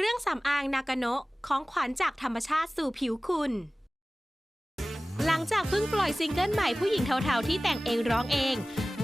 รื่องสำอางนากาโนะของขวัญจากธรรมชาติสู่ผิวคุณ หลังจากเพิ่งปล่อยซิงเกิลใหม่ผู้หญิงเทาๆที่แต่งเองร้องเอง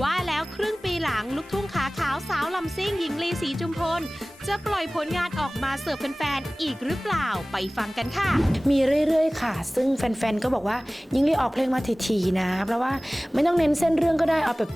ว่าแล้วครึ่งปีหลังลูกทุ่งขาขาวสาวลำซิ่งหญิงลีสีจุมพล จะปล่อยผลงานออกมาเสิร์ฟแฟนๆอีกหรือเปล่าไปฟังกันค่ะ มีเรื่อยๆ ค่ะ ซึ่งแฟนๆ ก็บอกว่ายิ่งรีออกเพลงมาทีๆนะ เพราะว่าไม่ต้องเน้นเส้นเรื่องก็ได้เอาแบบ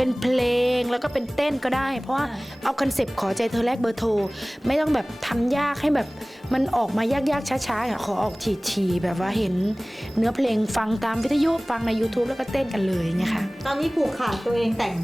เป็นเพลงแล้วก็เป็นเต้นก็ได้ เพราะว่าเอาคอนเซปต์ขอใจเธอแรกเบอร์โทร ไม่ต้องแบบทำยากให้แบบมันออกมายากๆช้าๆอะขอออกทีๆแบบว่าเห็นเนื้อเพลงฟังตามวิทยุฟังใน YouTube แล้วก็เต้นกันเลยเนี่ยค่ะ ตอนนี้ผูกขาดตัวเองแต่ง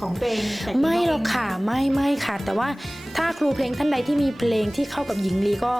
ของตัวเองแต่งไม่หรอกค่ะไม่ไม่ค่ะ แต่ว่าถ้าครูเพลงท่านใดที่มีเพลงที่เข้ากับหญิงลีก็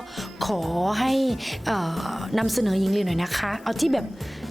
ขอให้เอ่อนำเสนอหญิงลีหน่อยนะคะ เอาที่แบบ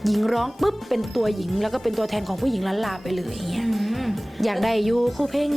หญิงร้องปุ๊บเป็นตัวหญิง แล้วก็เป็นตัวแทนของผู้หญิงล้านลาไปเลยอย่างเงี้ยอืมอยากได้อยู่ครูเพลง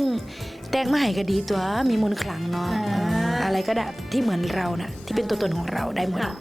แต่งมาให้ก็ดีตัวมีมนต์ขลังเนาะอ่าเอออะไรก็ได้ที่เหมือนเราน่ะที่เป็นตัวตนของเราได้หมดค่ะ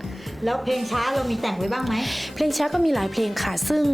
แล้วเพลงช้าเรามีแต่งไว้บ้างไหมเพลงช้าก็มีหลายเพลงค่ะ ซึ่ง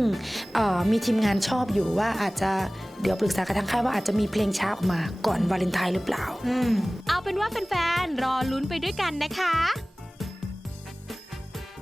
เอ่อมีทีมงานชอบอยู่ว่าอาจจะเดี๋ยวปรึกษากับทางค่ายว่าอาจจะมีเพลงช้าออกมาก่อนวาเลนไทน์หรือเปล่าอืมเอาเป็นว่าแฟนๆรอลุ้นไปด้วยกันนะคะ